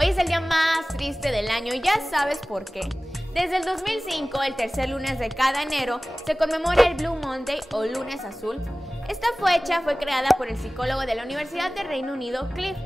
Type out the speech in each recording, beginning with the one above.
Hoy es el día más triste del año y ya sabes por qué. Desde el 2005, el tercer lunes de cada enero, se conmemora el Blue Monday o lunes azul. Esta fecha fue creada por el psicólogo de la Universidad del Reino Unido, Cliff.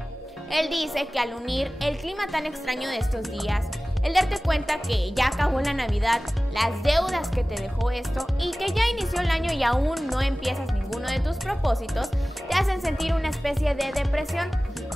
Él dice que al unir el clima tan extraño de estos días, el darte cuenta que ya acabó la Navidad, las deudas que te dejó esto y que ya inició el año y aún no empiezas ninguno de tus propósitos, te hacen sentir una especie de depresión.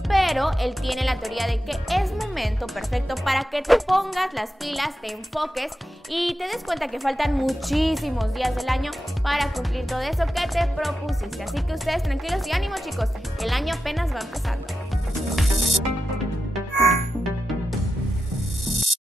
Pero él tiene la teoría de que es momento perfecto para que te pongas las pilas, te enfoques y te des cuenta que faltan muchísimos días del año para cumplir todo eso que te propusiste. Así que ustedes tranquilos y ánimo chicos, el año apenas va empezando.